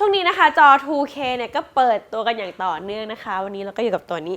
ช่วงนี้นะคะจอ 2K เนี่ยก็เปิดตัวกันอย่างต่อเนื่องนะคะ วันนี้เราก็อยู่กับตัวนี้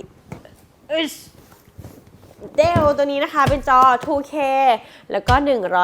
เดลตัวนี้นะคะเป็นจอ 2K แล้วก็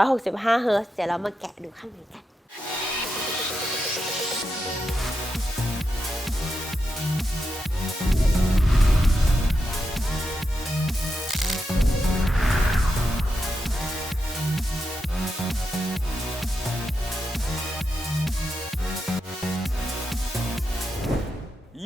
165 Hz เดี๋ยวเรามาแกะดูข้างในกัน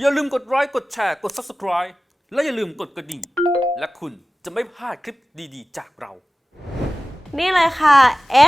อย่าลืมกดไลค์กดแชร์กด Subscribe และอย่าลืมกดกระดิ่ง และคุณจะไม่พลาดคลิปดีๆ จากเรา นี่เลยค่ะ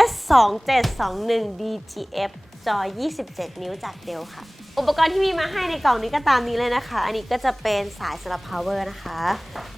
S 2 7 2 1 DGF จอ 27 นิ้วจากเดลค่ะ อุปกรณ์ที่มีมาให้ในกล่องนี้ก็ตามนี้เลยนะคะ อันนี้ก็จะเป็นสายสำหรับ power นะคะ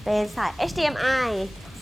เป็นสาย HDMI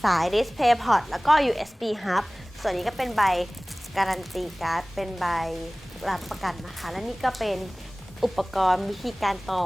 สาย display port แล้วก็ USB hub ส่วนนี้ก็เป็นใบการันตีการ์ด เป็นใบรับประกันนะคะ และนี่ก็เป็น อุปกรณ์วิธีการต่อ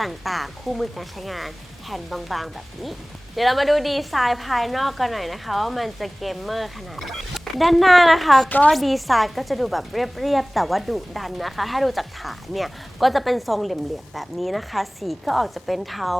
ต่างๆ คู่มือการใช้งานแผ่นบางๆ แบบนี้ เดี๋ยวเรามาดูดีไซน์ภายนอกกันหน่อยนะคะ ว่ามันจะเกมเมอร์ขนาดไหนด้านหน้านะคะก็ดีไซน์ก็จะดูแบบเรียบๆ แต่ว่าดุดันนะคะ ถ้าดูจากฐานเนี่ย ก็จะเป็นทรงเหลี่ยมๆ แบบนี้นะคะ สีก็ออกจะเป็นเทา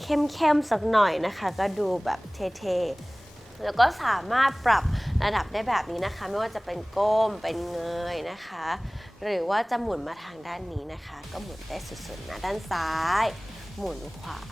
เข้มๆ สักหน่อยนะคะ ก็ดูแบบเท่ๆ แล้วก็สามารถปรับระดับได้แบบนี้นะคะ ไม่ว่าจะเป็นก้มเป็นเงยนะคะ หรือว่าจะหมุนมาทางด้านนี้นะคะ ก็หมุนได้สุดๆนะด้านซ้าย หมุนขวา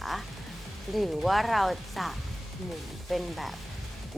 หรือว่าเราจะหมุนเป็นแบบ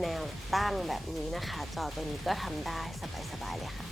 แนวตั้งแบบนี้นะคะ จอตัวนี้ก็ทำได้สบายๆเลยค่ะ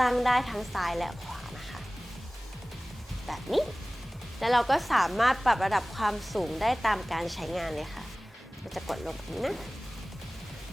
ตั้งได้ทั้งซ้ายและขวานะคะ แบบนี้ แล้วเราก็สามารถปรับระดับความสูงได้ตามการใช้งานเลยค่ะเราจะกดลงแบบนี้นะ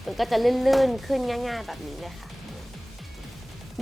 มันก็จะลื่นๆขึ้นง่าย ๆ แบบนี้เลยค่ะ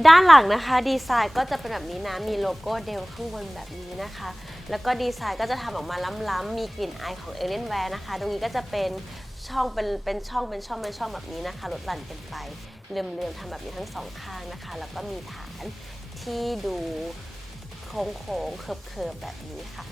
ด้านหลังนะคะดีไซน์ก็จะเป็นแบบนี้นะ มีโลโก้เดลข้างบนแบบนี้นะคะ แล้วก็ดีไซน์ก็จะทำออกมาล้ำๆ มีกลิ่นอายของเอเลนแวร์นะคะ ตรงนี้ก็จะเป็นช่องเป็นเป็นช่องเป็นช่องเป็นช่องแบบนี้นะคะลดหลั่นกันไปเลื่อมๆทำแบบนี้ทั้งสองข้างนะคะ แล้วก็มีฐานที่ดูโค้งๆเคิร์ฟๆแบบนี้ค่ะ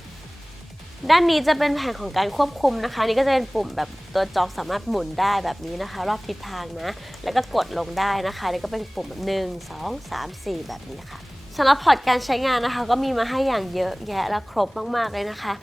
ด้านนี้จะเป็นแผงของการควบคุมนะคะ นี่ก็จะเป็นปุ่มแบบตัวจอกสามารถหมุนได้แบบนี้นะคะ รอบทิศทางนะ แล้วก็กดลงได้นะคะนี่ก็เป็นปุ่มแบบหนึ่งสองสามสี่แบบนี้ค่ะสำหรับพอร์ตการใช้งานนะคะ ก็มีมาให้อย่างเยอะแยะและครบมาก ๆ เลยนะคะ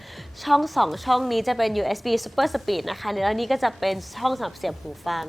ช่อง 2 ช่องนี้จะเป็น USB Super Speed นะคะแล้วนี่ก็จะเป็นช่องสำหรับเสียบหูฟัง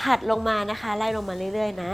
ถัดลงมานะคะไล่ลงมาเรื่อย ๆ นะ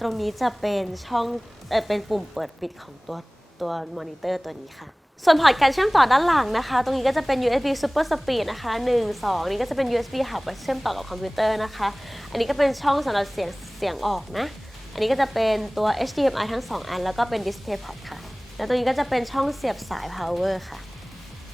ตรงนี้จะเป็นช่องเออเป็นปุ่มเปิดปิดของตัวตัวมอนิเตอร์ตัวนี้ค่ะ ส่วนพอร์ตการเชื่อมต่อด้านหลังนะคะ ตรงนี้ก็จะเป็น USB Super Speed นะคะ 1 2 นี่ก็จะเป็น USB Hub ไว้เชื่อมต่อกับคอมพิวเตอร์นะคะ อันนี้ก็เป็นช่องสำหรับเสียงเสียงออกนะ อันนี้ก็จะเป็นตัว HDMI ทั้ง 2 อัน แล้วก็เป็น Display Port ค่ะ แล้วตรงนี้ก็จะเป็นช่องเสียบสาย power ค่ะ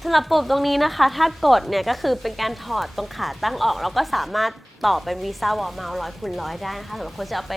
สำหรับปุ่มตรงนี้นะคะ ถ้ากดเนี่ยก็คือเป็นการถอดตรงขาตั้งออกแล้วก็สามารถต่อเป็นวีซ่าวอลเมาส์ร้อยคูณร้อยได้นะคะสำหรับคนจะเอาไป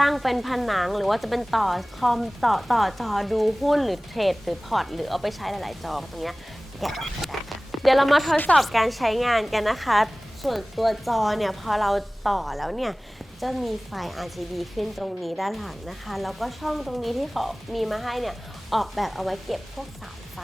ตั้งเป็นผนัง หรือว่าจะเป็นต่อคอมต่อต่อจอดูหุ้นหรือเทรดหรือพอร์ตหรือเอาไปใช้หลาย ๆ จอตรงเนี้ยแกะออกได้ค่ะเดี๋ยวเรามาทดสอบการใช้งานกันนะคะ ส่วนตัวจอเนี่ยพอเราต่อแล้วเนี่ยจะมีไฟ RGB ขึ้นตรงนี้ด้านหลังนะคะ แล้วก็ช่องตรงนี้ที่เขามีมาให้เนี่ยออกแบบเอาไว้เก็บพวกสายไฟ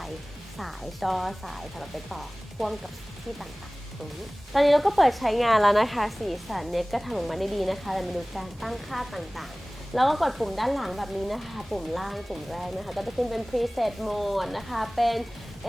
สายจอสายสำหรับไปต่อพ่วงกับที่ต่างๆตรงนี้ตอนนี้เราก็เปิดใช้งานแล้วนะคะ สีสันเนี่ยก็ทำออกมาได้ดีนะคะเรามาดูการตั้งค่าต่างๆ แล้วก็กดปุ่มด้านหลังแบบนี้นะคะ ปุ่มล่างปุ่มแรกนะคะ ก็จะขึ้นเป็น preset mode นะคะ เป็น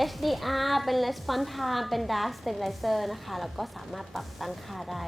HDR เป็น response time เป็น dark stabilizer นะคะ แล้วก็สามารถปรับตั้งค่าได้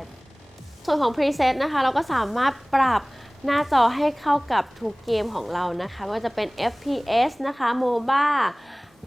ส่วนของ preset นะคะ เราก็สามารถปรับหน้าจอให้เข้ากับทุกเกมของเรานะคะว่าจะเป็น FPS นะคะ MOBA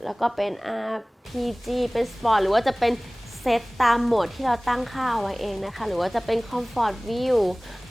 แล้วก็เป็น RPG เป็น Sport หรือว่าจะเป็นเซตตามโหมดที่เราตั้งค่าเอาไว้เองนะคะ หรือว่าจะเป็น Comfort View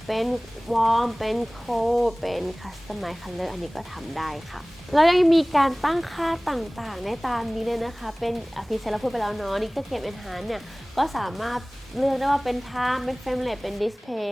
เป็น Warm เป็น Cold เป็น Customize Color อันนี้ก็ทำได้ค่ะแล้วยังมีการตั้งค่าต่างๆ ในตามนี้เลยนะคะ เป็นอภิเษเราพูดไปแล้วเนาะนี่ก็เกม Enhance เนี่ย ก็สามารถเลือกได้ว่าเป็น Time เป็น Frame Rate เป็น Display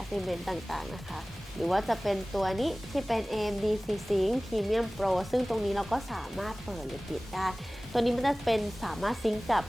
Achievement ต่างๆนะคะ หรือว่าจะเป็นตัวนี้ที่เป็น AMD FreeSync Premium Pro ซึ่งตรงนี้เราก็สามารถเปิดหรือปิดได้ ตัวนี้มันจะเป็นสามารถซิงกับ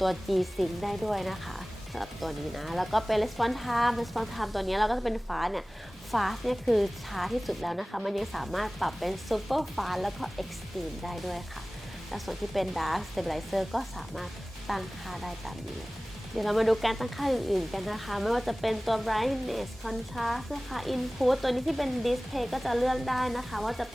ตัว G Sync ได้ด้วยนะคะสำหรับตัวนี้นะ แล้วก็เป็น Response Time Response Time ตัวนี้เราก็จะเป็น Fast เนี่ย Fast เนี่ยคือช้าที่สุดแล้วนะคะ มันยังสามารถปรับเป็น Super Fast แล้วก็ Extreme ได้ด้วยค่ะ และส่วนที่เป็น Dark Stabilizer ก็สามารถตั้งค่าได้ตามนี้เลย ดี๋ยวเรามาดูการตั้งค่าอื่นๆกันนะคะ ไม่ว่าจะเป็นตัว brightness contrast นะคะ input ตัวนี้ที่เป็น display ก็จะเลือกได้นะคะ ว่าจะเ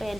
ป็น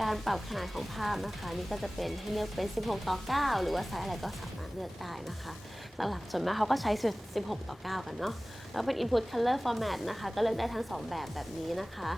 การปรับขนาดของภาพนะคะ นี่ก็จะเป็นให้เลือกเป็น 16 ต่อ 9 หรือว่าไซส์อะไรก็สามารถเลือกได้นะคะหลักๆส่วนมากเขาก็ใช้ 16 ต่อ 9 กันเนาะแล้วเป็น input color format นะคะ ก็เลือกได้ทั้ง 2 แบบแบบนี้นะคะ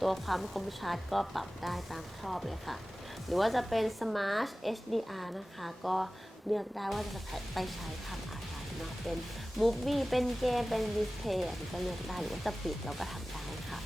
ตัวความคมชัดก็ปรับได้ตามชอบเลยค่ะ หรือว่าจะเป็น Smart HDR นะคะ ก็เลือกได้ว่าจะไปใช้ทำอะ เนาะเป็น movie เป็นเกม เป็น display อันนี้ก็เลือกได้หรือว่าจะปิดเราก็ทำได้ค่ะ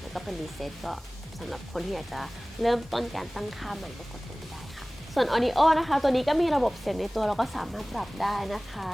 แล้วก็เป็น reset ก็สำหรับคนที่อยากจะเริ่มต้นการตั้งค่าใหม่ก็กดตรงนี้ได้ค่ะ ส่วน audio นะคะ ตัวนี้ก็มีระบบเสียงในตัวเราก็สามารถปรับได้นะคะ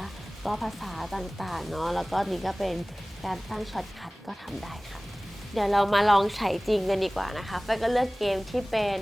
ก็ภาษาต่างๆเนาะแล้วก็นี่ก็เป็นการตั้งช็อตคัทก็ทำได้ค่ะ เดี๋ยวเรามาลองใช้จริงกันดีกว่านะคะไฟก็เลือกเกมที่เป็น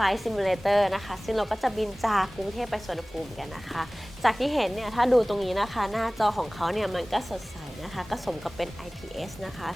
Flight Simulator นะคะ ซึ่งเราก็จะบินจากกรุงเทพไปสวนภูมิกันนะคะ จากที่เห็นเนี่ย ถ้าดูตรงนี้นะคะ หน้าจอของเขาเนี่ย มันก็สดใสนะคะ ก็สมกับเป็น IPS นะคะ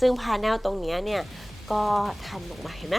ซึ่งพา n นลตรงนี้เนี่ย ก็ทำออกมาเห็นไหม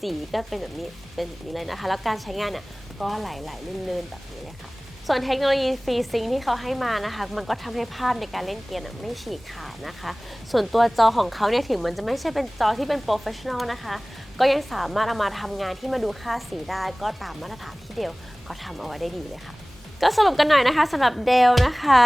สีก็เป็นแบบนี้ เป็นแบบนี้เลยนะคะ แล้วการใช้งานเนี่ย ก็ไหลๆลื่นๆแบบนี้เลยค่ะส่วนเทคโนโลยีฟรีซิงที่เขาให้มานะคะ มันก็ทำให้ภาพในการเล่นเกมไม่ฉีกขาดนะคะ ส่วนตัวจอของเขาเนี่ยถึงมันจะไม่ใช่เป็นจอที่เป็นโปรเฟชชั่นอลนะคะ ก็ยังสามารถเอามาทำงานที่มาดูค่าสีได้ ก็ตามมาตรฐานที่เดลเขาทำเอาไว้ได้ดีเลยค่ะ ก็สรุปกันหน่อยนะคะสำหรับเดลนะคะ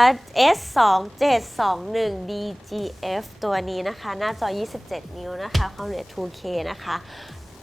S2721DGF ตัวนี้นะคะ หน้าจอ 27 นิ้วนะคะ ความละเอียด 2K นะคะ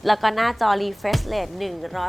แล้วก็หน้าจอ refresh rate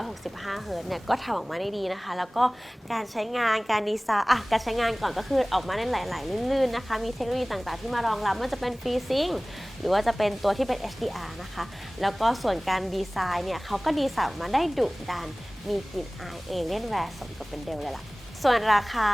165 Hz เนี่ยก็ทำออกมาได้ดีนะคะ แล้วก็การใช้งานการดีไซน์อะการใช้งานก่อนก็คือออกมาได้หลาย ๆ ลื่น ๆ นะคะ มีเทคโนโลยีต่าง ๆ ที่มารองรับไม่ว่าจะเป็น FreeSync หรือว่าจะเป็นตัวที่เป็น HDR นะคะ แล้วก็ส่วนการดีไซน์เนี่ยเขาก็ดีไซน์ออกมาได้ดุดัน มีกลิ่นอายเอเลียนแวร์สมกับเป็นเดลเลยล่ะ ส่วนราคา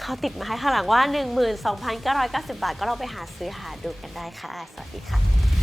เขาติดมาให้ข้างหลังว่า 12,990 บาท ก็ลองไปหาซื้อหาดูกันได้ค่ะ สวัสดีค่ะ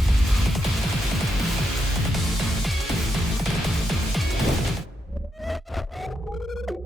you